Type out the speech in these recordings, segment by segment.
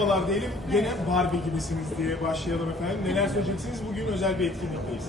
merhabalar diyelim. Gene Barbie gibisiniz diye başlayalım efendim. Neler söyleyeceksiniz? Bugün özel bir etkinlikteyiz.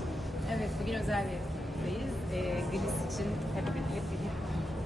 Evet, bugün özel bir etkinlikteyiz. Ee, Glis için hep, hep, hep,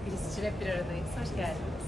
Glis için hep bir aradayız. Hoş geldiniz.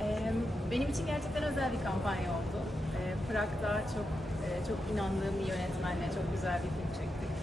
Ee, benim için gerçekten özel bir kampanya oldu. Ee, Prag'da çok e, çok inandığım bir yönetmenle çok güzel bir film çektik.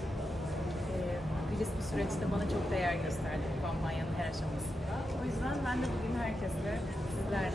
Ee, Glis bu süreçte bana çok değer gösterdi bu kampanyanın her aşamasında. O yüzden ben de bugün herkesle, sizlerle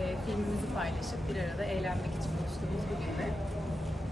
e, filmimizi paylaşıp bir arada eğlenmek için buluştuğumuz bugün de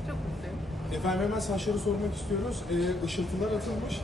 çok mutluyum. Efendim hemen saçları sormak istiyoruz. Ee, ışıltılar atılmış.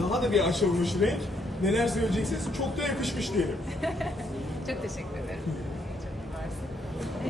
Daha da bir açılmış renk. Neler söyleyeceksiniz? Çok da yakışmış diyelim. Çok teşekkür ederim. Çok.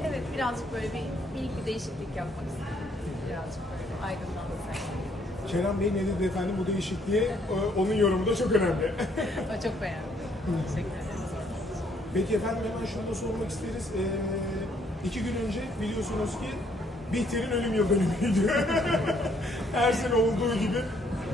E, Evet, birazcık böyle bir minik bir değişiklik yapmak istedim. Birazcık böyle aydınlandı sanki. Kenan Bey ne dedi efendim bu değişikliğe? Ee, Onun yorumu da çok önemli. O çok beğendim. Teşekkür ederim. Peki efendim hemen şunu da sormak isteriz. Ee, iki gün önce biliyorsunuz ki Bihter'in ölüm yıl dönümüydü. Her sene olduğu gibi.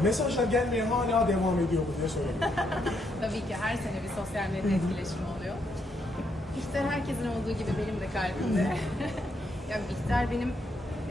Mesajlar gelmeye hala devam ediyor mu diye soralım. Tabii ki her sene bir sosyal medya etkileşimi oluyor. İhtar herkesin olduğu gibi benim de kalbimde. yani İhtar benim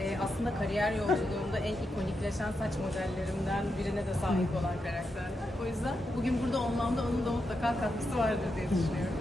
e, aslında kariyer yolculuğumda en ikonikleşen saç modellerimden birine de sahip olan karakterler. O yüzden bugün burada olmamda onun da mutlaka katkısı vardır diye düşünüyorum.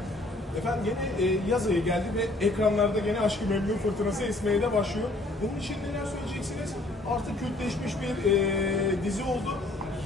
Efendim gene e, yaz ayı geldi ve ekranlarda gene Aşkı Memnun fırtınası esmeye de başlıyor. Bunun için neler söyleyeceksiniz? Artık kültleşmiş bir e, dizi oldu.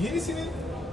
Yenisinin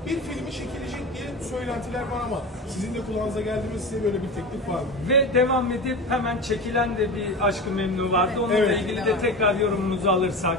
bir filmi çekilecek diye söylentiler var ama sizin de kulağınıza geldi mi size böyle bir teklif var mı? Ve devam edip hemen çekilen de bir Aşkı Memnu vardı. Onunla Evet. ilgili de tekrar yorumunuzu alırsak.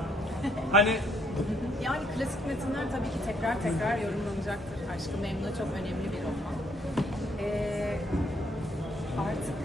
Hani Yani klasik metinler tabii ki tekrar tekrar yorumlanacaktır. Aşkı Memnu çok önemli bir roman. Ee, artık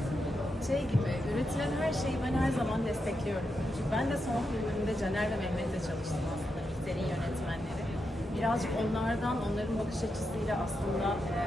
şey gibi, üretilen her şeyi ben her zaman destekliyorum. Çünkü ben de son filmimde Caner ve Mehmet'le çalıştım aslında, Bihter'in yönetmenleri. Birazcık onlardan, onların bakış açısıyla aslında e,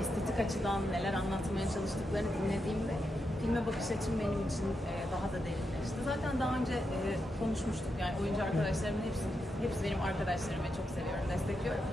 estetik açıdan neler anlatmaya çalıştıklarını dinlediğimde filme bakış açım benim için e, daha da derinleşti. Zaten daha önce e, konuşmuştuk yani oyuncu arkadaşlarımın hepsi, hepsi benim arkadaşlarım ve çok seviyorum, destekliyorum.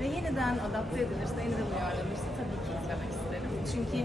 Ve yeniden adapte edilirse, yeniden uyarlanırsa tabii ki izlemek isterim. Çünkü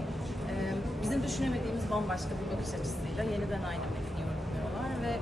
bizim düşünemediğimiz bambaşka bir bakış açısıyla yeniden aynı metni yorumluyorlar ve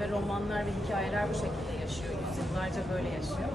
ve romanlar ve hikayeler bu şekilde yaşıyor. Yüzyıllarca böyle yaşıyor.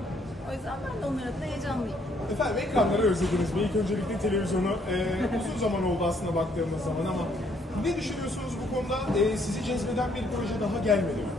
O yüzden ben de onlar adına heyecanlıyım. Efendim ekranları özlediniz mi? İlk öncelikle televizyonu e, uzun zaman oldu aslında baktığımız zaman ama ne düşünüyorsunuz bu konuda? E, sizi cezbeden bir proje daha gelmedi mi?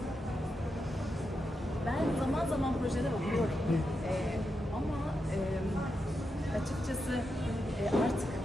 Ben zaman zaman projeler okuyorum. Ee, ama e, açıkçası e, artık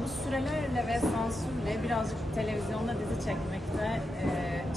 bu sürelerle ve sansürle birazcık televizyonda dizi çekmekte e,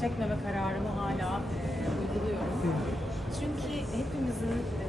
çekmeme kararımı hala e, uyguluyorum. Çünkü hepimizin e,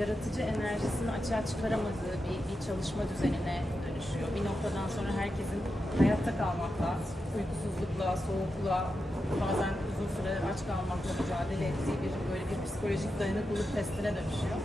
yaratıcı enerjisini açığa çıkaramadığı bir, bir çalışma düzenine dönüşüyor. Bir noktadan sonra herkesin hayatta kalmakla, uykusuzlukla, soğukla, bazen uzun süre aç kalmakla mücadele ettiği bir böyle bir psikolojik dayanıklılık testine dönüşüyor.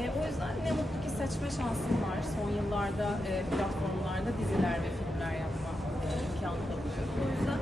E, o yüzden ne mutlu ki seçme şansım var. Son yıllarda e, platformlarda diziler ve filmler yapma e, imkanı da buluyorum. O yüzden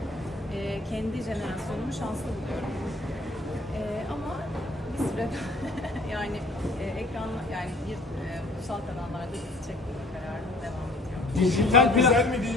e, kendi jenerasyonumu şanslı buluyorum. E, ama bir süre yani e, ekran yani bir e, ulusal kanallarda dizi çekme kararı devam ediyor. Koşullar düzelmediği,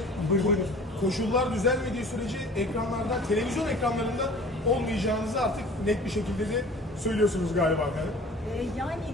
koşullar düzelmediği sürece ekranlarda, televizyon ekranlarında olmayacağınızı artık net bir şekilde de söylüyorsunuz galiba. E, yani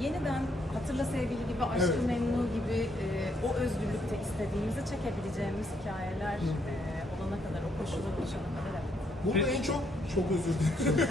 yeniden Hatırla Sevgili gibi, Aşkı Evet. Memnu gibi e, o özgürlükte istediğimizi çekebileceğimiz hikayeler e, olana kadar, o koşullar oluşana kadar evet. Burada en çok, çok özür dilerim.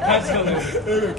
ters kalıyor. evet.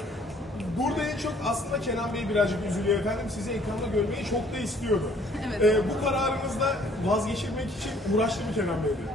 Burada en çok aslında Kenan Bey birazcık üzülüyor efendim. Sizi ekranda görmeyi çok da istiyordu. Evet. Ee, bu kararınızda vazgeçirmek için uğraştı mı Kenan Bey diyor.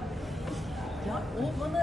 Ya o bana,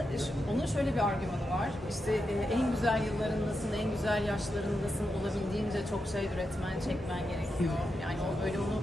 onun şöyle bir argümanı var. İşte e, en güzel yıllarındasın, en güzel yaşlarındasın, olabildiğince çok şey üretmen, çekmen gerekiyor. Yani o böyle onu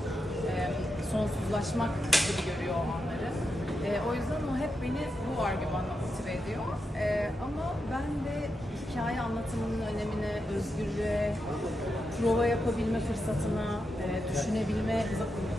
e, sonsuzlaşmak gibi görüyor o anları. E, o yüzden o hep beni bu argümanla motive ediyor. E, ama ben de hikaye anlatımının özgürlüğe, prova yapabilme fırsatına, e, düşünebilme,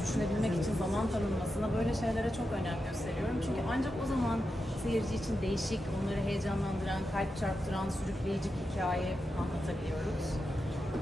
düşünebilmek için zaman tanınmasına böyle şeylere çok önem gösteriyorum. Çünkü ancak o zaman seyirci için değişik, onları heyecanlandıran, kalp çarptıran, sürükleyici bir hikaye anlatabiliyoruz.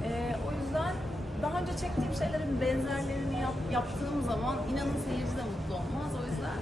E, o yüzden daha önce çektiğim şeylerin benzerlerini yap- yaptığım zaman inanın seyirci de mutlu olmaz. O yüzden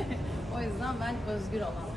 O yüzden ben özgür ediyorum.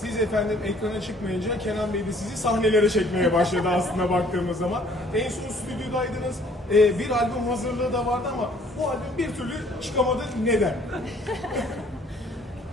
Siz efendim ekrana çıkmayınca Kenan Bey de sizi sahnelere çekmeye başladı aslında baktığımız zaman. En son stüdyodaydınız. Ee, bir albüm hazırlığı da vardı ama bu albüm bir türlü çıkamadı. Neden?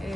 Ee,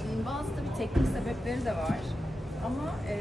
şimdi bazı tabii teknik sebepleri de var. Ama e,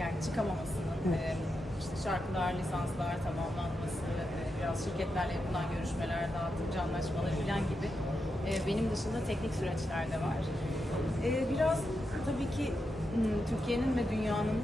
yani çıkamamasının, e, işte şarkılar, lisanslar tamamlanması, biraz şirketlerle yapılan görüşmeler, dağıtıcı anlaşmaları falan gibi e, benim dışında teknik süreçler de var. E, biraz tabii ki hmm, Türkiye'nin ve dünyanın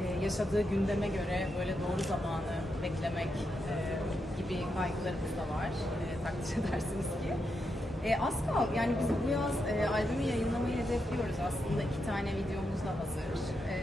e, yaşadığı gündeme göre böyle doğru zamanı beklemek e, gibi kaygılarımız da var. E, takdir edersiniz ki. E, az kal. Yani biz bu yaz e, albümü yayınlamayı hedefliyoruz aslında. iki tane videomuz da hazır. E,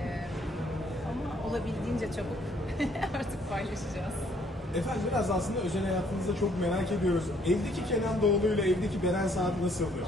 ama olabildiğince çabuk artık paylaşacağız. Efendim biraz aslında özel hayatınızda çok merak ediyoruz. Evdeki Kenan Doğulu ile evdeki Beren Saat nasıldır?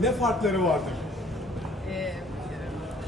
Ne farkları vardır? Ee,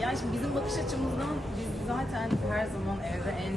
yani şimdi bizim bakış açımızdan biz zaten her zaman evde en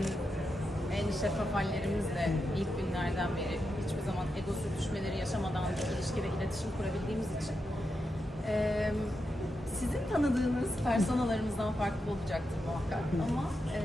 en şeffaf hallerimizle ilk günlerden beri hiçbir zaman ego sürtüşmeleri yaşamadan bir ilişki ve iletişim kurabildiğimiz için ee, sizin tanıdığınız personalarımızdan farklı olacaktır muhakkak ama e,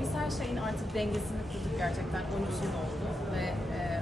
biz her şeyin artık dengesini kurduk gerçekten 13 yıl oldu ve ee,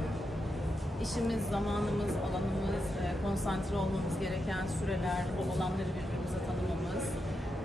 işimiz, zamanımız, alanımız, e, konsantre olmamız gereken süreler, o alanları birbirimize tanımamız.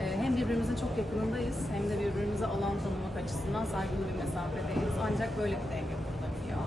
E, Hem birbirimizin çok yakınındayız hem de birbirimize alan tanımak açısından saygılı bir mesafedeyiz. Ancak böyle bir denge kurulabiliyor.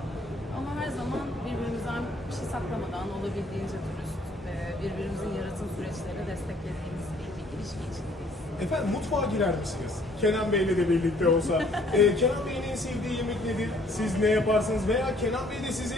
Ama her zaman birbirimizden bir şey saklamadan olabildiğince dürüst, e, birbirimizin yaratım süreçlerini desteklediğimiz bir, bir ilişki içindeyiz. Efendim mutfağa girer misiniz? Kenan Bey'le de birlikte olsa. Ee, Kenan Bey'in en sevdiği yemek nedir? Siz ne yaparsınız? Veya Kenan Bey de sizi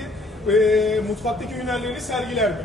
e, mutfaktaki hünerlerini sergiler mi?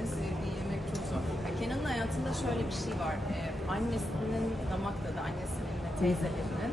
En sevdiği yemek çok zor. Kenan'ın hayatında şöyle bir şey var. Ee, annesinin damak tadı, annesinin ve teyzelerinin.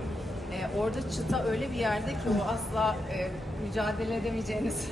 Ee, orada çıta öyle bir yerde ki o asla e, mücadele edemeyeceğiniz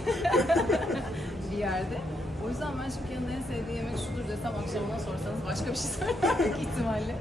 bir yerde. O yüzden ben şimdi Kenan'ın en sevdiği yemek şudur desem akşamına sorsanız başka bir şey söyler büyük ihtimalle.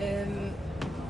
Ee,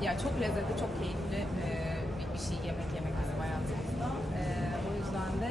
ya çok lezzetli, çok keyifli e, bir, bir şey yemek yemek bizim hayatımızda. Ee, o yüzden de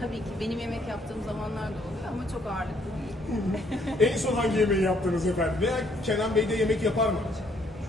tabii ki benim yemek yaptığım zamanlar da oluyor ama çok ağırlıklı değil. En son hangi yemeği yaptınız efendim? Veya Kenan Bey de yemek yapar mı?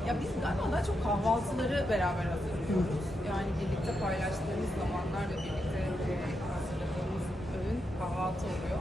Ya biz galiba daha çok kahvaltıları beraber hazırlıyoruz. Yani birlikte paylaştığımız zamanlar ve birlikte e, kahvaltı oluyor.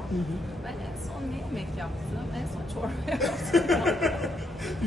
Ben en son ne yemek yaptım? En son çorba yaptım.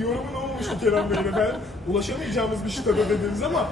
Yorumu ne olmuştu Kenan Bey'in efendim? Ulaşamayacağımız bir şıtada dediniz ama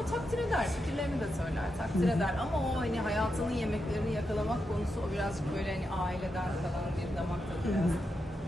o takdir eder, fikirlerini de söyler, takdir eder. Ama o hani hayatının yemeklerini yakalamak konusu o birazcık böyle hani aileden kalan bir damak tadı biraz.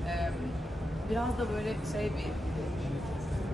Ee, biraz da böyle şey bir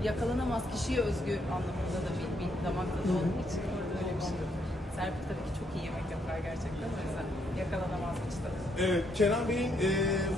yakalanamaz kişiye özgü anlamında da bir, bir damak tadı olduğu için orada öyle bir şey yok. Serpil tabii ki çok iyi yemek yapar gerçekten o yüzden yakalanamaz tadı. evet, Kenan Bey'in e,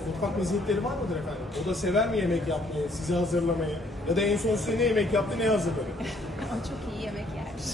mutfak meziyetleri var mıdır efendim? O da sever mi yemek yapmayı, sizi hazırlamayı? Ya da en son size ne yemek yaptı, ne hazırladı? O çok iyi yemek yermiş.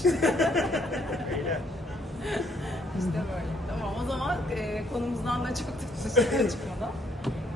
işte böyle. Tamam o zaman e, konumuzdan da çok dışarı çıkmadan.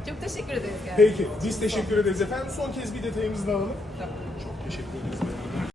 Çok teşekkür ederiz. gerçekten. Peki, biz teşekkür ederiz efendim. Son kez bir detayımızı da alalım. Tamam. Çok teşekkür ederiz.